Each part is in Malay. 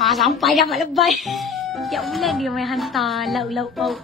Ah, sampai dapat lebay. Tiap bulan dia main hantar lauk-lauk pauk.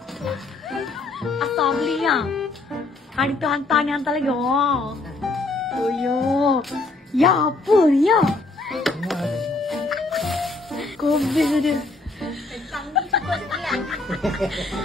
Asal beli ya. Hari tu hantar ni hantar lagi. Oh. Oh yo. Ya apa ni ya? Kobis dia.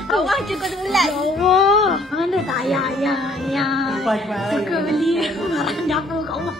Bawah cukup sebulan. Ya Allah. Mana tak ya ya ya. Cepat, cepat. Suka beli barang dapur kat rumah.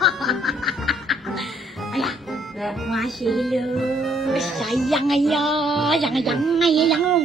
Ayah. Masya Allah. Sayang ayah. Jangan jangan ayah jangan.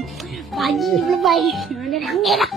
Pagi lebay. Mana nangis dah.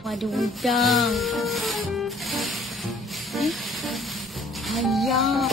Waduh udang. Eh? Ayah.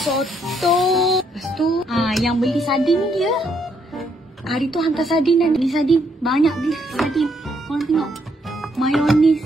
Soto. Lepas tu, ah, yang beli sardin dia. Hari tu hantar sardin dan beli sardin. Banyak beli sardin. Korang tengok. Mayonis.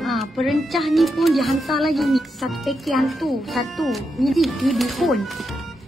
Ha, perencah ni pun dia hantar lagi ni. Satu paket yang tu. Satu. Ni ni, ni bihun.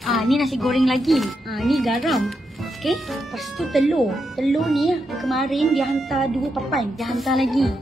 Ha, ni nasi goreng lagi. Ha, ni garam. Okey. Lepas tu telur. Telur ni kemarin dia hantar dua papan. Dia hantar lagi.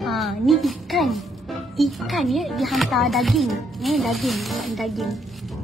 Ha, ni ikan. Ikan ya, dia hantar daging. Ya, daging. Ni daging.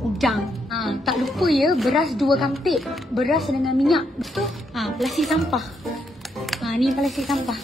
Udang. Ha, tak lupa ya, beras dua kampit. Beras dengan minyak. Betul? Ha, plastik sampah. Ha, ni plastik sampah.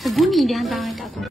Seguni dia hantar kat aku.